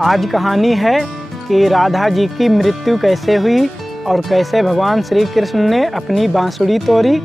आज कहानी है कि राधा जी की मृत्यु कैसे हुई और कैसे भगवान श्री कृष्ण ने अपनी बांसुरी तोड़ी।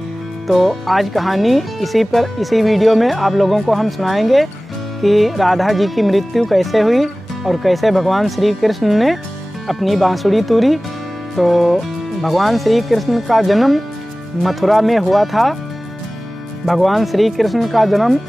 तो आज कहानी इसी पर, इसी वीडियो में आप लोगों को हम सुनाएँगे कि राधा जी की मृत्यु कैसे हुई और कैसे भगवान श्री कृष्ण ने अपनी बांसुरी तोड़ी। तो भगवान श्री कृष्ण का जन्म मथुरा में हुआ था। भगवान श्री कृष्ण का जन्म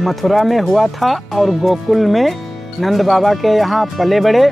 मथुरा में हुआ था और गोकुल में नंद बाबा के यहाँ पले बड़े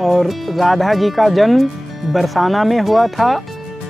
और राधा जी का जन्म बरसाना में हुआ था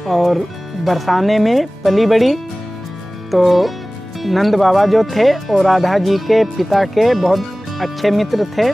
और बरसाने में पली बड़ी। तो नंद बाबा जो थे वो राधा जी के पिता के बहुत अच्छे मित्र थे।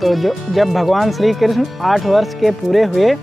तो जो, जब भगवान श्री कृष्ण आठ वर्ष के पूरे हुए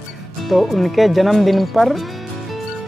तो उनके जन्मदिन पर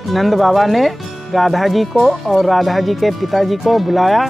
नंद बाबा ने राधा जी को और राधा जी के पिताजी को बुलाया।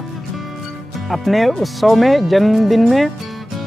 अपने उत्सव में जन्मदिन में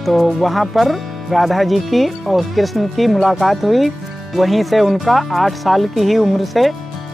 तो वहाँ पर राधा जी की और कृष्ण की मुलाकात हुई। वहीं से उनका आठ साल की ही उम्र से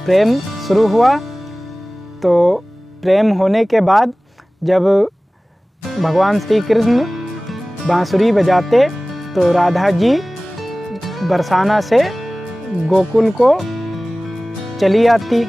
प्रेम शुरू हुआ। तो प्रेम होने के बाद जब भगवान श्री कृष्ण बांसुरी बजाते तो राधा जी बरसाना से गोकुल को चली आती।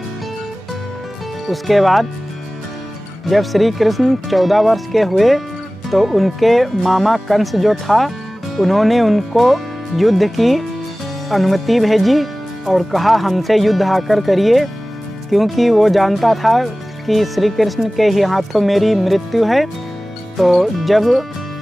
उसके बाद जब श्री कृष्ण चौदह वर्ष के हुए तो उनके मामा कंस जो था, उन्होंने उनको युद्ध की अनुमति भेजी और कहा, हमसे युद्ध आकर करिए, क्योंकि वो जानता था कि श्री कृष्ण के ही हाथों मेरी मृत्यु है। तो जब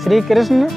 श्री कृष्ण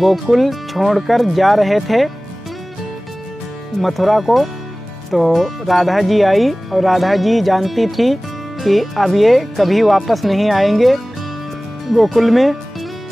गोकुल छोड़कर जा रहे थे मथुरा को तो राधा जी आई और राधा जी जानती थी कि अब ये कभी वापस नहीं आएँगे गोकुल में।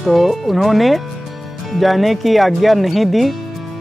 तो उन्होंने जाने की आज्ञा नहीं दी,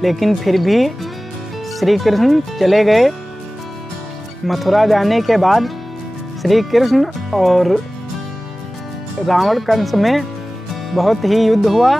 लेकिन फिर भी श्री कृष्ण चले गए। मथुरा जाने के बाद श्री कृष्ण और रावण कंस में बहुत ही युद्ध हुआ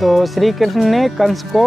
तो श्री कृष्ण ने कंस को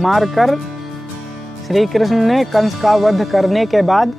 मारकर श्री कृष्ण ने कंस का वध करने के बाद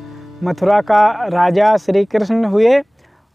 मथुरा का राजा श्री कृष्ण हुए।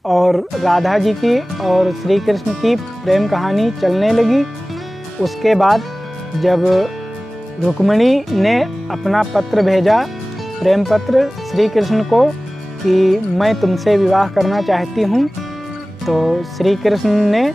और राधा जी की और श्री कृष्ण की प्रेम कहानी चलने लगी। उसके बाद जब रुक्मणी ने अपना पत्र भेजा, प्रेम पत्र श्री कृष्ण को कि मैं तुमसे विवाह करना चाहती हूँ तो श्री कृष्ण ने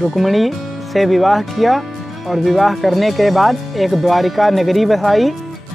रुक्मणी से विवाह किया और विवाह करने के बाद एक द्वारिका नगरी बसाई।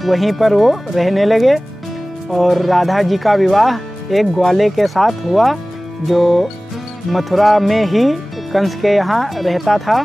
वहीं पर वो रहने लगे और राधा जी का विवाह एक ग्वाले के साथ हुआ। जो मथुरा में ही कंस के यहाँ रहता था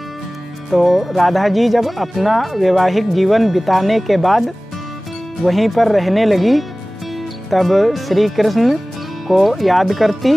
तो राधा जी जब अपना वैवाहिक जीवन बिताने के बाद वहीं पर रहने लगी, तब श्री कृष्ण को याद करती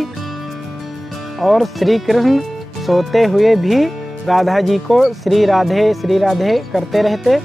और श्री कृष्ण सोते हुए भी राधा जी को श्री राधे श्री राधे करते रहते।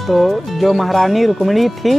तो जो महारानी रुक्मणी थी,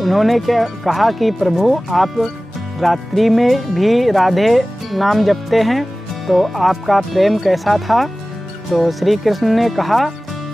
उन्होंने क्या कहा कि, प्रभु, आप रात्रि में भी राधे नाम जपते हैं तो आपका प्रेम कैसा था? तो श्री कृष्ण ने कहा,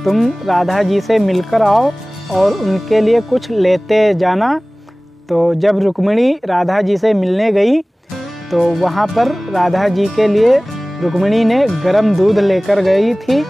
तुम राधा जी से मिलकर आओ और उनके लिए कुछ लेते जाना। तो जब रुक्मिणी राधा जी से मिलने गई तो वहाँ पर राधा जी के लिए रुक्मिणी ने गरम दूध लेकर गई थी।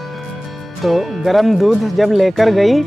तो गरम दूध जब लेकर गई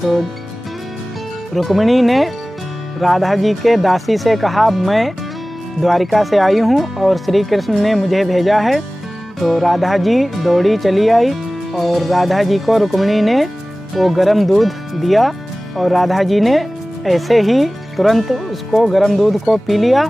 तो रुक्मिणी ने राधा जी के दासी से कहा, मैं द्वारिका से आई हूँ और श्री कृष्ण ने मुझे भेजा है। तो राधा जी, दौड़ी चली आई और राधा जी को रुक्मिणी ने वो गर्म दूध दिया और राधा जी ने ऐसे ही तुरंत उसको गर्म दूध को पी लिया।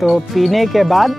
तो पीने के बाद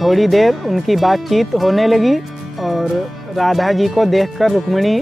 थोड़ी देर उनकी बातचीत होने लगी और राधा जी को देखकर रुक्मिणी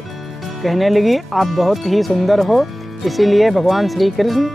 कहने लगी, आप बहुत ही सुंदर हो, इसीलिए भगवान श्री कृष्ण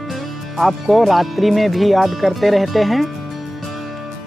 आपको रात्रि में भी याद करते रहते हैं।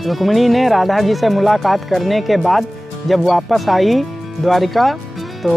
रुक्मिणी ने राधा जी से मुलाकात करने के बाद जब वापस आई द्वारिका तो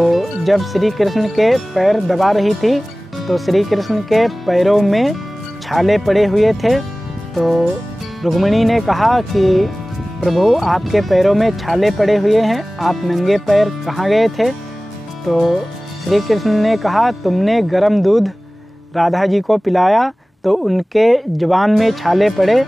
जब श्री कृष्ण के पैर दबा रही थी तो श्री कृष्ण के पैरों में छाले पड़े हुए थे। तो रुक्मिणी ने कहा कि, प्रभु, आपके पैरों में छाले पड़े हुए हैं, आप नंगे पैर कहाँ गए थे? तो श्री कृष्ण ने कहा, तुमने गर्म दूध राधा जी को पिलाया तो उनके जवान में छाले पड़े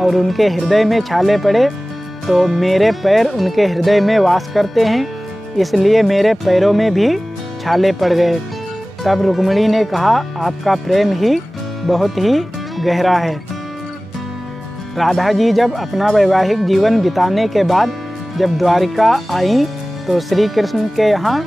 और उनके हृदय में छाले पड़े तो मेरे पैर उनके हृदय में वास करते हैं, इसलिए मेरे पैरों में भी छाले पड़ गए। तब रुक्मिणी ने कहा, आपका प्रेम ही बहुत ही गहरा है। राधा जी जब अपना वैवाहिक जीवन बिताने के बाद जब द्वारिका आई तो श्री कृष्ण के यहाँ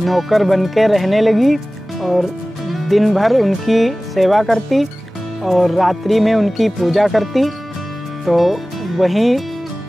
नौकर बन के रहने लगी और दिन भर उनकी सेवा करती और रात्रि में उनकी पूजा करती। तो वहीं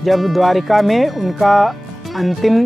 जब द्वारिका में उनका अंतिम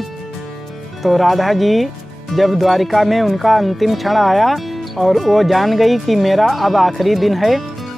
तो राधा जी जब द्वारिका में उनका अंतिम क्षण आया और वो जान गई कि मेरा अब आखिरी दिन है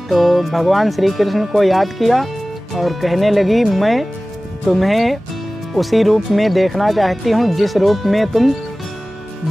तो भगवान श्री कृष्ण को याद किया और कहने लगी, मैं तुम्हें उसी रूप में देखना चाहती हूँ जिस रूप में तुम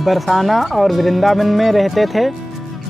बरसाना और वृंदावन में रहते थे।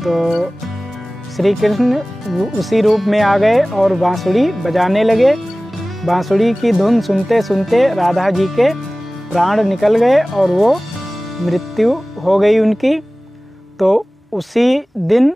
तो श्री कृष्ण उसी रूप में आ गए और बांसुरी बजाने लगे। बांसुरी की धुन सुनते सुनते राधा जी के प्राण निकल गए और वो मृत्यु हो गई उनकी। तो उसी दिन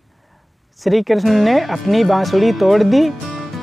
श्री कृष्ण ने अपनी बांसुरी तोड़ दी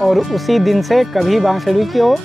और उसी दिन से कभी बांसुरी को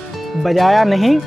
बजाया नहीं।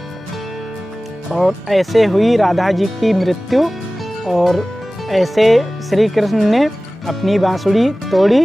और ऐसे हुई राधा जी की मृत्यु और ऐसे श्री कृष्ण ने अपनी बांसुरी तोड़ी।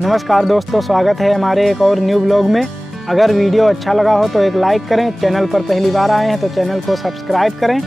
नमस्कार दोस्तों, स्वागत है हमारे एक और न्यू ब्लॉग में। अगर वीडियो अच्छा लगा हो तो एक लाइक करें चैनल पर पहली बार आए हैं तो चैनल को सब्सक्राइब करें,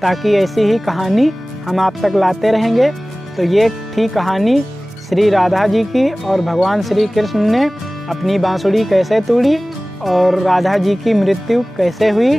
ताकि ऐसी ही कहानी हम आप तक लाते रहेंगे। तो ये थी कहानी श्री राधा जी की और भगवान श्री कृष्ण ने अपनी बांसुड़ी कैसे तोड़ी और राधा जी की मृत्यु कैसे हुई।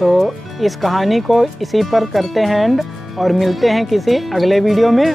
तो इस कहानी को इसी पर करते हैं एंड और मिलते हैं किसी अगले वीडियो में।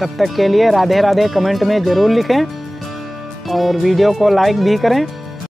तब तक के लिए राधे राधे कमेंट में ज़रूर लिखें। और वीडियो को लाइक भी करें।